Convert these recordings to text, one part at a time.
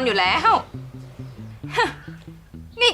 นอยู่แล้ว นี่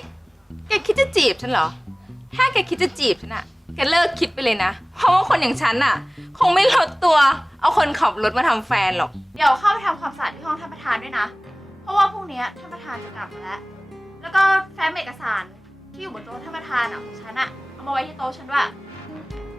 แกคิดจะจีบฉันเหรอ ถ้าแกคิดจะจีบฉันอะแกเลิกคิดไปเลยนะ เพราะว่าคนอย่างฉันอะคงไม่ลดตัว เอาคนขับรถมาทำแฟนหรอก เดี๋ยวเข้าไปทำความสะอาดที่ห้องท่านประธานด้วยนะ เพราะว่าพรุ่งนี้ท่านประธานจะกลับมาแล้ว แล้วก็แฟ้มเอกสารที่อยู่บนโต๊ะท่านประธานอะของฉันอะเอามาไว้ที่โต๊ะฉันด้วย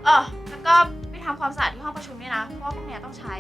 เออแล้วก็ไปทำความสะอาดที่ห้องประชุมด้วยนะ เพราะว่าพรุ่งนี้ต้องใช้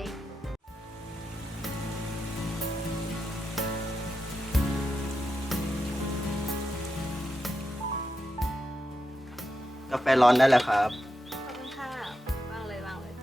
กาแฟร้อนได้แล้วครับ ขอบคุณค่ะวางเลยวางเลย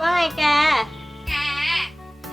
ว่าไงแก แก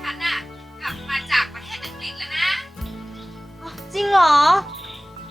ฉันอะกลับมาจากประเทศอังกฤษแล้วนะ จริงเหรอ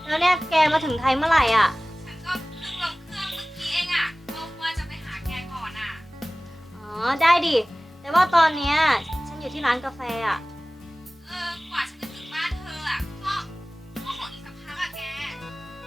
แล้วเนี่ยแกมาถึงไทยเมื่อไหร่อะ ฉันก็เพิ่งลงเครื่องเมื่อกี้เองอะก็ว่าจะไปหาแกก่อนอะอ๋อ ได้ดิ แต่ว่าตอนเนี้ยฉัน อยู่ที่ร้านกาแฟอะ เออกว่าฉันจะถึงบ้านเธออะก็ก็คงอีกสักพักอะแก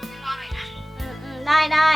แกรอหน่อยนะ อืมอืมได้ได้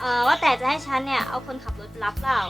เอ่อว่าแต่จะให้ฉันเนี่ยเอาคนขับรถไปรับเปล่า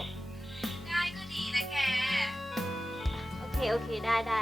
ได้ก็ดีนะแก โอเค โอเค ได้ได้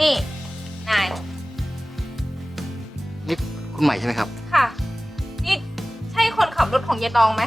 นี่ นาย นี่คุณใหม่ใช่ไหมครับ ค่ะ นี่ใช่คนขับรถของยายตองไหม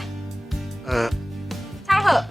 เออช่างเถอะ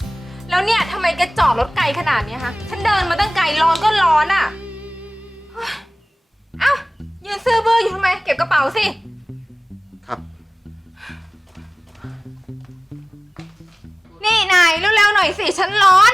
แล้วเนี่ยทำไมแกจอดรถไกลขนาดเนี้ยฮะฉันเดินมาตั้งไกลร้อนก็ร้อนอะเฮ้ยเอ้า ยืนซื้อเบอร์อยู่ทำไม เก็บกระเป๋าสิ ครับ นี่นายเร็วๆหน่อยสิ ฉันร้อน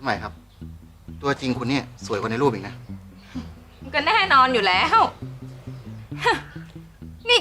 คุณใหม่ครับ ตัวจริงคุณเนี่ยสวยกว่าในรูปอีกนะมันก็แน่นอนอยู่แล้วฮะนี่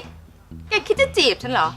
แกคิดจะจีบฉันเหรอ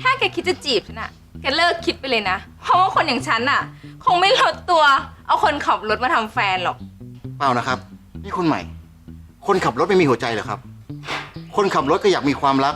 ถ้าแกคิดจะจีบฉันอะแกเลิกคิดไปเลยนะ เพราะว่าคนอย่างฉันอะคงไม่ลดตัว เอาคนขับรถมาทำแฟนหรอก เปล่านะครับ นี่คุณใหม่ คนขับรถไม่มีหัวใจเหรอครับ คนขับรถก็อยากมีความรัก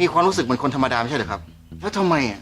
มีความรู้สึกเหมือนคนธรรมดาไม่ใช่เหรอครับ แล้วทำไมอะ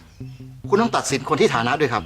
คุณต้องตัดสินคนที่ฐานะด้วยครับ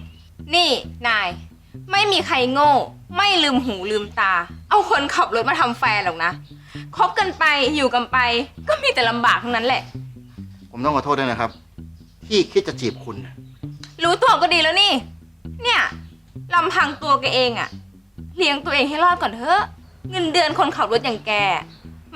นี่นาย ไม่มีใครโง่ ไม่ลืมหูลืมตา เอาคนขับรถมาทำแฟนหรอกนะคบกันไปอยู่กันไป ก็มีแต่ลำบากทั้งนั้นแหละ ผมต้องขอโทษด้วยนะครับ ที่คิดจะจีบคุณน่ะรู้ตัวก็ดีแล้วนี่ เนี่ยลำพังตัวแกเองอะเลี้ยงตัวเองให้รอดก่อนเถอะ เงินเดือนคนขับรถอย่างแก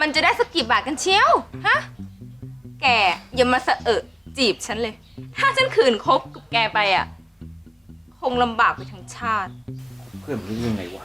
มันจะได้สักกี่บาทกันเชียวฮะแกอย่ามาสะเอะจีบฉันเลย ถ้าฉันขืนคบกับแกไปอะ คงลำบากไปทั้งชาติ เพื่อนมันยังไงวะ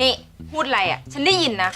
นี่พูดอะไรอะฉันได้ยินนะ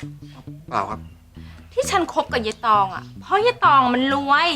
เปล่าครับ ที่ฉันคบกับยายตองอะเพราะยายตองมันรวย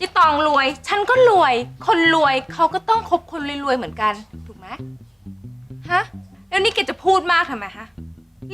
ยายตองรวย ฉันก็รวย คนรวยเขาก็ต้องคบคนรวยๆเหมือนกัน ถูกไหมฮะ แล้วนี่แกจะพูดมากทำไมฮะ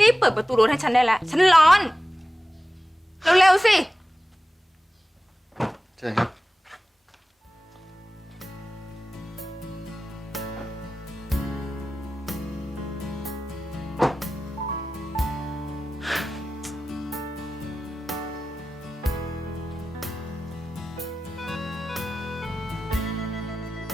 รีบเปิดประตูรถให้ฉันได้แล้ว ฉันร้อน เร็วๆสิ เชิญครับ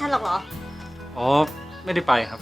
ฉันหรอกเหรอ อ๋อ ไม่ได้ไปครับ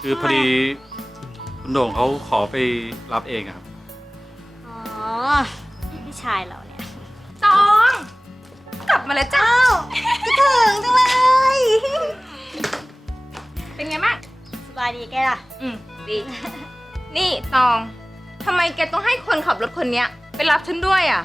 คือพอดีคุณโด่งเขาขอไปรับเองอะครับ อ๋อ พี่ชายเราเนี่ยตอง กลับมาแล้วจ้าคิดถึงจังเลย เป็นไงบ้าง สบายดีแกล่ะ อืมดี นี่ตอง ทำไมแกต้องให้คนขับรถคนเนี้ยไปรับฉันด้วยอะ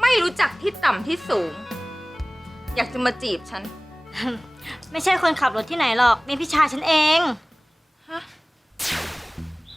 ไม่รู้จักที่ต่ำที่สูง อยากจะมาจีบฉัน ไม่ใช่คนขับรถที่ไหนหรอกนี่พี่ชายฉันเองฮะ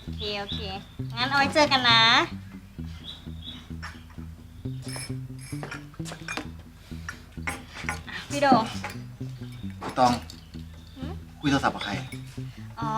โอเคโอเค งั้นเอาไว้เจอกันนะ พี่โดงตอง หืม คุยโทรศัพท์กับใครอ๋อ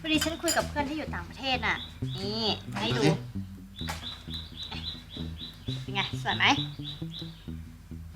พอดีฉันคุยกับเพื่อนที่อยู่ต่างประเทศน่ะ นี่ให้ดู สิเป็นไงสสวยไหม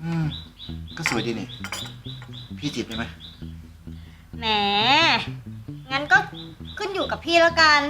อืม ก็สวยดีนี่ พี่จีบได้ไหมแหม งั้นก็ขึ้นอยู่กับพี่แล้วกัน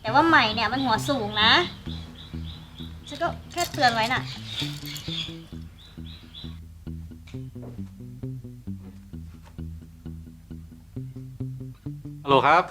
แต่ว่าใหม่เนี่ยมันหัวสูงนะ ฉันก็แค่เตือนไว้น่ะ ฮัลโหลครับ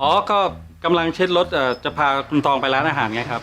อ๋อ ก็กำลังเช็ดรถเอ่อจะพาคุณตองไปร้านอาหารไงครับ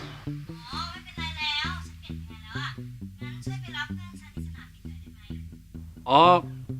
อ๋อ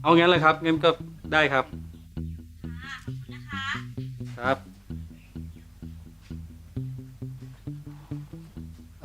เอางั้นเลยครับงั้นก็ได้ครับ ค่ะขอบคุณนะคะ ครับ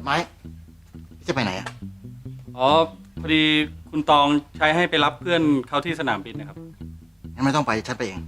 ไม้พี่จะไปไหนอะ อ๋อ พอดีคุณตองใช้ให้ไปรับเพื่อนเขาที่สนามบินนะครับ งั้นไม่ต้องไปฉันไปเอง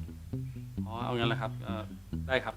อ๋อ เอางั้นเลยครับเอ่อได้ครับ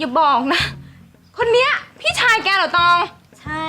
อย่าบอกนะ คนเนี้ย พี่ชายแกเหรอตอง ใช่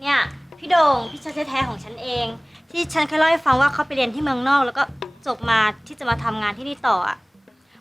เนี่ย พี่โด่งพี่ชายแท้ๆของฉันเอง ที่ฉันเคยเล่าให้ฟังว่าเขาไปเรียนที่เมืองนอก แล้วก็จบมาที่จะมาทำงานที่นี่ต่ออะ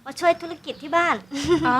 มาช่วยธุรกิจที่บ้าน อ๋อ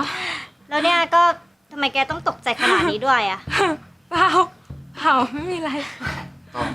แล้วเนี่ยก็ทำไมแกต้องตกใจขนาดนี้ด้วยอะเปล่าเปล่าไม่มีอะไร ตอง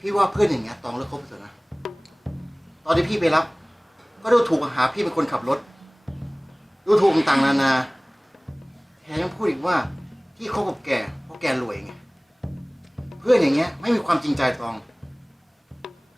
พี่ว่าเพื่อนอย่างเงี้ยตองเลิกคบไปเถอะนะ ตอนที่พี่ไปรับ ก็ดูถูกหาพี่เป็นคนขับรถ ดูถูกต่างๆนานา แถมยังพูดอีกว่าที่คบกับแกเพราะแกรวยไงเพื่อนอย่างเงี้ย ไม่มีความจริงใจตอง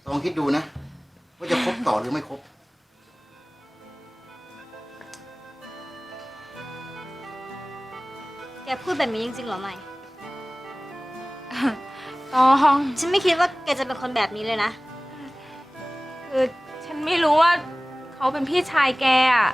ตองคิดดูนะ ว่าจะคบต่อหรือไม่คบแกพูดแบบนี้จริงๆเหรอไม่ตองฉันไม่คิดว่าแกจะเป็นคนแบบนี้เลยนะ คือฉันไม่รู้ว่าเขาเป็นพี่ชายแกอะ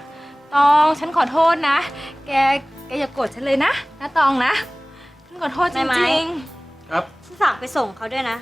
ตองฉันขอโทษนะ แกแกอย่าโกรธฉันเลยนะนะตองนะฉันขอโทษจไม่ไหมริงครับ ฉันฝากไปส่งเขาด้วยนะ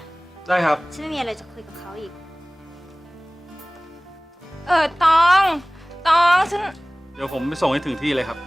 ได้ครับ ฉันไม่มีอะไรจะคุยกับเขาอีก ๆ เออตอง ตองฉัน เดี๋ยวผมไปส่งให้ถึงที่เลยครับ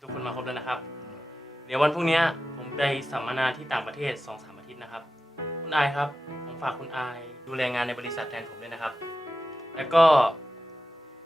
ทุกคนมาครบแล้วนะครับ เดี๋ยววันพรุ่งนี้ผมไปสัมมนาที่ต่างประเทศ2อสาม อาทิตย์นะครับ คุณอายครับ ผมฝากคุณอายดูแลงานในบริษัทแทนผมด้วยนะครับ แล้วก็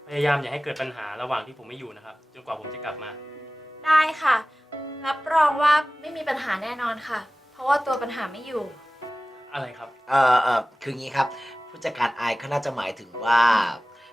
พยายามอย่าให้เกิดปัญหาระหว่างที่ผมไม่อยู่นะครับ จนกว่าผมจะกลับมา ได้ค่ะ รับรองว่าไม่มีปัญหาแน่นอนค่ะ เพราะว่าตัวปัญหาไม่อยู่ อะไรครับ เอ่อเอ่อคืองี้ครับ ผู้จัดการอายเขาน่าจะหมายถึงว่า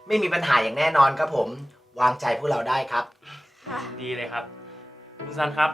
ไม่มีปัญหาอย่างแน่นอนครับผม วางใจพวกเราได้ครับ ค่ะ ดีเลยครับ คุณซันครับ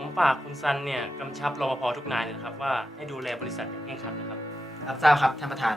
ผมฝากคุณซันเนี่ยกำชับรปภทุกนายเลยนะครับว่าให้ดูแลบริษัทอย่างเคร่งครัดนะครับ รับทราบครับท่านประธาน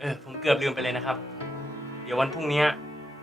เออผมเกือบลืมไปเลยนะครับ เดี๋ยววันพรุ่งนี้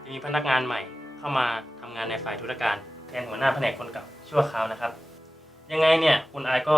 จะมีพนักงานใหม่ เข้ามาทำงานในฝ่ายธุรการแทนหัวหน้าแผนกคนเก่าชั่วคราวนะครับ ยังไงเนี่ยคุณอายก็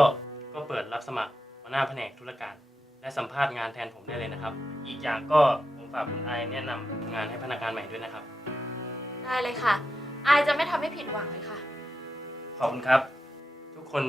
ก็เปิดรับสมัครหัวหน้าแผนกธุรการ และสัมภาษณ์งานแทนผมได้เลยนะครับ อีกอย่างก็ผมฝากคุณอายแนะนำงานให้พนักงานใหม่ด้วยนะครับ ได้เลยค่ะ อายจะไม่ทำให้ผิดหวังเลยค่ะ ขอบคุณครับ ทุกคน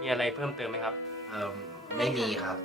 มีอะไรเพิ่มเติมไหมครับ เอ่อไม่มีครับ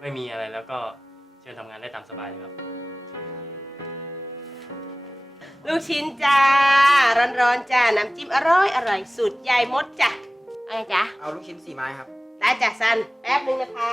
ไม่มีอะไรแล้วก็เชิญทำงานได้ตามสบายเลยครับ ลูกชิ้นจ้า ร้อนๆจ้า น้ำจิ้มอร่อยอร่อยสูตรยายมดจ้ะอะไรจ๊ะเอาลูกชิ้นสี่ไม้ครับ ได้จ้ะซันแป๊บนึงนะคะ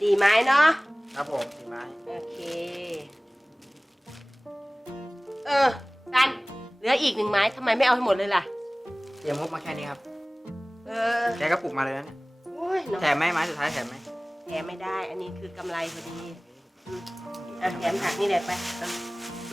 สี่ไม้เนาะ ครับผมสี่ไม้ โอเค เออซันเหลืออีกหนึ่งไม้ทำไมไม่เอาให้หมดเลยล่ะ เตรียมงบมาแค่นี้ครับ เออแกก็ปลุกมาเลยนะเนี่ยโอ้ยเนาะแถมไหมไม้สุดท้ายแถมไหมแถมไม่ได้ อันนี้คือกำไรพอดีอืมอะแถมผักนี่แหละไปเอา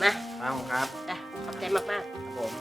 มามาผมครับจ้ะขอบใจมากๆครับผม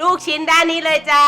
ลูกชิ้นด้านนี้เลยจ้า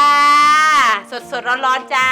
สดสดร้อนร้อนๆจ้า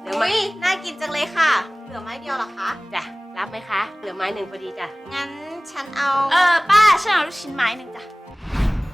เหลือไหมอุ้ยน่ากินจังเลยค่ะ เหลือไม้เดียวเหรอคะ จ้ะรับไหมคะ เหลือไม้หนึ่งพอดีจ้ะงั้นฉันเอา เออป้าฉันเอาลูกชิ้นไม้หนึ่งจ้ะ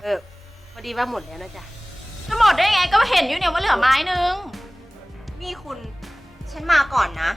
เออพอดีว่าหมดแล้วนะจ๊ะ จะหมดได้ไงก็เห็นอยู่เนี่ยว่าเหลือไม้หนึ่งนี่คุณ ฉันมาก่อนนะ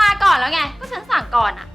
มาก่อนแล้วไง ก็ฉันสั่งก่อนอะ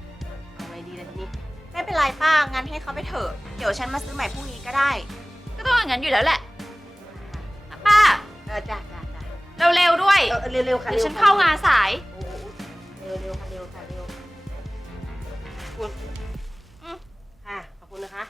เอาไงดีล่ะทีนี้ ไม่เป็นไรป้า งั้นให้เขาไปเถอะ เดี๋ยวฉันมาซื้อใหม่พรุ่งนี้ก็ได้ก็ต้องอย่างนั้นอยู่แล้วแหละป้า เออจ้ะจ้ะจ้ะเร็วๆด้วย เออเร็วๆค่ะเดี๋ยวร็ฉันเข้างานสาย โอ้โหเร็วๆค่ะเร็วค่ะเร็วคุณอืม ค่ะขอบคุณนะคะ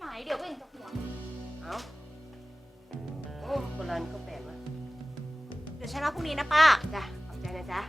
หมายเดี๋ยวก็ยังจะห่วงเอา โอ้คนเรานี่ก็แปลกนะเดี๋ยวฉันรับพรุ่งนี้นะป้าจ้ะขอบใจนะจ๊ะ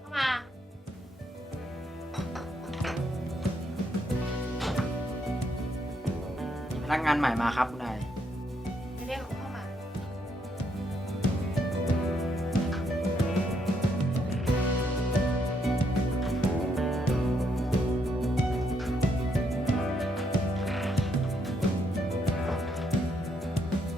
เข้ามา พนักงานใหม่มาครับ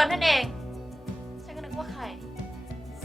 เธอนั่นเอง ฉันก็นึกว่าใคร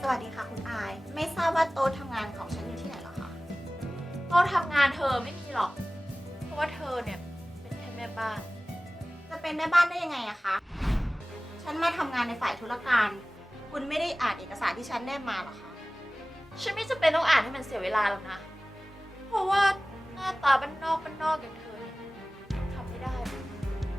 สวัสดีค่ะคุณอาย ไม่ทราบว่าโต๊ะทำงานของฉันอยู่ที่ไหนเหรอคะโต๊ะทำงานเธอไม่มีหรอก เพราะว่าเธอเนี่ยเป็นแค่แม่บ้าน จะเป็นแม่บ้านได้ยังไงอะคะ ฉันมาทำงานในฝ่ายธุรการ คุณไม่ได้อ่านเอกสารที่ฉันแนบมาเหรอคะ ฉันไม่จำเป็นต้องอ่านให้มันเสียเวลาหรอกนะ เพราะว่าหน้าตาบ้านนอกบ้านนอกอย่างเธอเนี่ยทำไม่ได้หรอก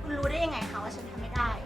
คุณรู้ได้ยังไงคะว่าฉันทำไม่ได้คุณ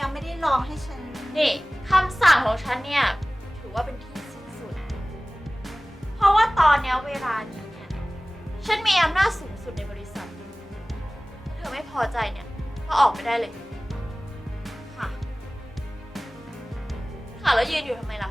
ยังไม่ได้ลองให้ฉัน นี่คำสั่งของฉันเนี่ย ถือว่าเป็นที่สิ้นสุด เพราะว่าตอนเนี้ยเวลานี้เนี่ย ฉันมีอำนาจสูงสุดในบริษัท ถ้าเธอไม่พอใจเนี่ย ก็ออกไปได้เลย ค่ะ ค่ะแล้วยืนอยู่ทำไมล่ะ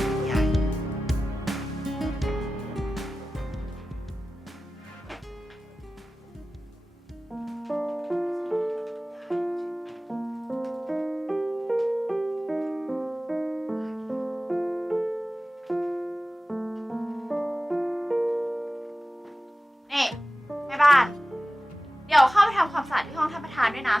ด้วยนะ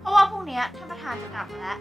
เพราะว่าพรุ่งนี้ท่านประธานจะกลับมาแล้ว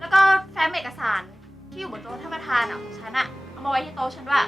แล้วก็แฟ้มเอกสารที่อยู่บนโต๊ะท่านประธานอะของฉันอะเอามาไว้ที่โต๊ะฉันด้วย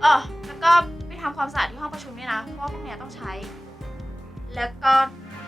เออแล้วก็ไปทำความสะอาดที่ห้องประชุมด้วยนะเพราะว่าพรุ่งนี้ต้องใช้ แล้วก็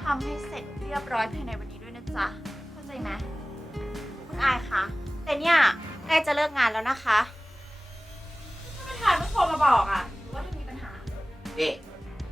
ทำให้เสร็จเรียบร้อยภายในวันนี้ด้วยนะจ๊ะเข้าใจไหมคุณอายคะแต่เนี่ยใกล้จะเลิกงานแล้วนะคะท่านประธานเพิ่งโทรมาบอกอะหรือว่าจะมีปัญหา นี่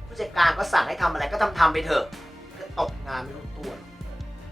ผู้จัดการก็สั่งให้ทำอะไรก็ทำทำไปเถอะ ตกงานไม่รู้ตัวหรอก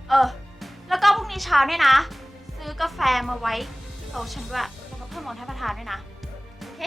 เออ แล้วก็พรุ่งนี้เช้าเนี่ยนะ ซื้อกาแฟมาไว้ที่โต๊ะฉันด้วยแล้วก็เพิ่มมนต์ท่านประธานด้วยนะ โอเค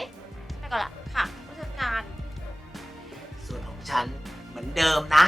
ไปก่อนละค่ะผู้จัดการ ส่วนของฉันเหมือนเดิมนะ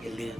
อย่าลืม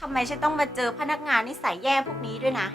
ทำไมฉันต้องมาเจอพนักงานนิสัยแย่พวกนี้ด้วยนะ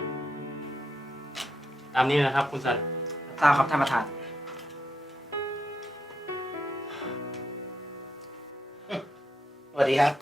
ตามนี้นะครับคุณสัน ทราบครับท่านประธาน วัสดีครับ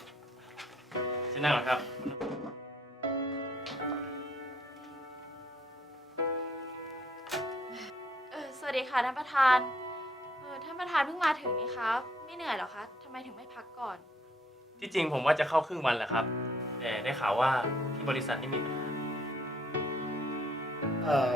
เชิญนั่งก่อนครับ เออสวัสดีค่ะท่านประธาน เออท่านประธานเพิ่งมาถึงนี่คะไม่เหนื่อยเหรอคะทำไมถึงไม่พักก่อน ที่จริงผมว่าจะเข้าครึ่งวันแหละครับ แต่ได้ข่าวว่าที่บริษัทนี่มีปัญหาเอ่อ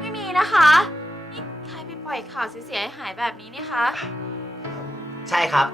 ไม่มีนะคะนี่ใครไปปล่อยข่าวเสียหายๆแบบนี้เนี่ยคะ ใช่ครับ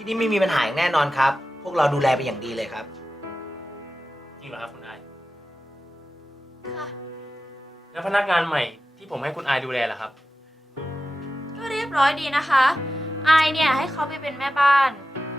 ที่นี่ไม่มีปัญหาอย่างแน่นอนครับ พวกเราดูแลไปนอย่างดีเลยครับ จริงเหรอครับคุณอายค่ะ แล้วพนักงานใหม่ที่ผมให้คุณอายดูแลล่ะครับ ก็เรียบร้อยดีนะคะอายเนี่ยให้เขาไปเป็นแม่บ้าน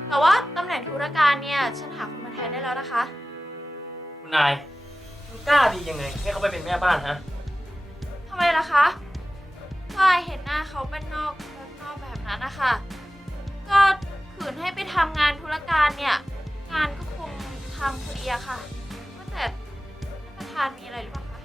แต่ว่าตำแหน่งธุรการเนี่ยฉันหาคนมาแทนได้แล้วนะคะ คุณอายคุณกล้าดียังไงให้เขาไปเป็นแม่บ้านฮะ ทำไมล่ะคะก็อายเห็นหน้าเขาบ้านนอกบ้านนอกแบบนั้นนะคะ ก็ ขืนให้ไปทำงานธุรการเนี่ย งานก็คงทำพอดีอะค่ะว่าแต่ท่านประธานมีอะไรหรือเปล่าคะ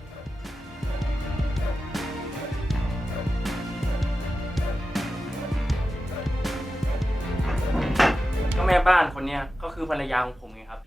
ก็แม่บ้านคนเนี้ยก็คือภรรยาของผมไงครับ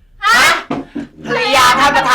ภรรยาท่านประธ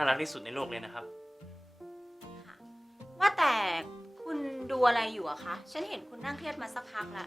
นี่ยน่ารักที่สุดในโลกเลยนะครับว่าแต่คุณดูอะไรอยู่อะคะ ฉันเห็นคุณนั่งเครียดมาสักพักละ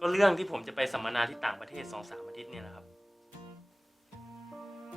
ก็เรื่องที่ผมจะไปสัมมนาที่ต่างประเทศสองสามอาทิตย์เนี่ยนะครับ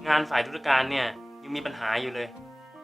งานฝ่ายธุรการเนี่ยยังมีปัญหาอยู่เลย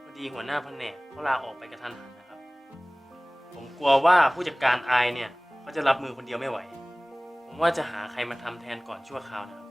พอดีหัวหน้าแผนกเขาลาออกไปกระทันหันนะครับ ผมกลัวว่าผู้จัดการอายเนี่ยเขาจะรับมือคนเดียวไม่ไหว ผมว่าจะหาใครมาทำแทนก่อนชั่วคราวนะครับ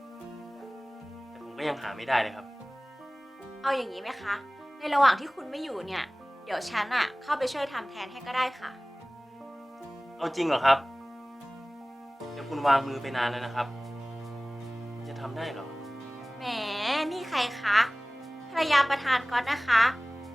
แต่ผมก็ยังหาไม่ได้เลยครับ เอาอย่างนี้ไหมคะ ในระหว่างที่คุณไม่อยู่เนี่ย เดี๋ยวฉันอะเข้าไปช่วยทำแทนให้ก็ได้ค่ะ เอาจริงเหรอครับเดี๋ยวคุณวางมือไปนานแล้วนะครับ จะทำได้เหรอ แหม นี่ใครคะ ภรรยาประธานก๊อตนะคะ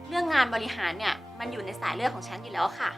เรื่องงานบริหารเนี่ยมันอยู่ในสายเลือดของฉันอยู่แล้วค่ะ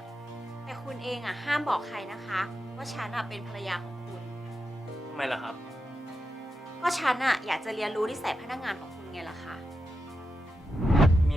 แต่คุณเองอะห้ามบอกใครนะคะ ว่าฉันอะเป็นภรรยาของคุณ ทำไมล่ะครับ ก็ฉันอะอยากจะเรียนรู้นิสัยพนักงานของคุณไงล่ะคะ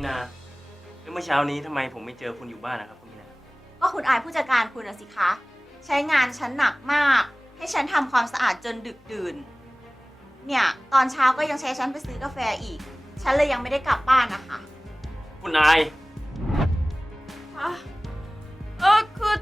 มีนาแล้วเมื่อเช้านี้ทำไมผมไม่เจอคุณอยู่บ้านนะครับคุณมีนา ก็คุณอายผู้จัดการคุณอะสิคะ ใช้งานฉันหนักมาก ให้ฉันทำความสะอาดจนดึกดื่น เนี่ยตอนเช้าก็ยังใช้ฉันไปซื้อกาแฟอีก ฉันเลยยังไม่ได้กลับบ้านนะคะคุณนาย เออคือ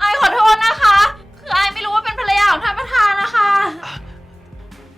อายขอโทษนะคะ คืออายไม่รู้ว่าเป็นภรรยาของท่านประธานนะคะ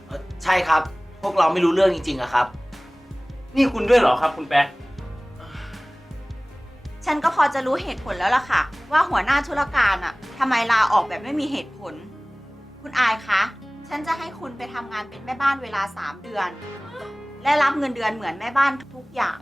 เอ่อใช่ครับ พวกเราไม่รู้เรื่องจริงๆอะครับ นี่คุณด้วยเหรอครับ คุณแป๊ะ ฉันก็พอจะรู้เหตุผลแล้วล่ะค่ะ ว่าหัวหน้าธุรการอะทำไมลาออกแบบไม่มีเหตุผล คุณอายคะ ฉันจะให้คุณไปทำงานเป็นแม่บ้านเวลา 3 เดือน และรับเงินเดือนเหมือนแม่บ้านทุกอย่าง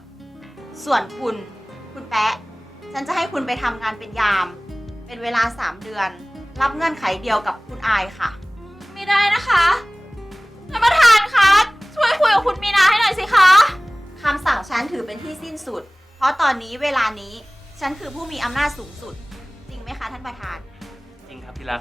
ส่วนคุณ คุณแปะ ฉันจะให้คุณไปทำงานเป็นยาม เป็นเวลา 3 เดือน รับเงื่อนไขเดียวกับคุณอายค่ะ ไม่ได้นะคะท่านประธานคะช่วยคุยกับคุณมีนาให้หน่อยสิคะ คำสั่งฉันถือเป็นที่สิ้นสุด เพราะตอนนี้เวลานี้ ฉันคือผู้มีอำนาจสูงสุด จริงไหมคะท่านประธาน จริงครับที่รัก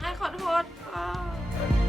อายขอโทษค่ะ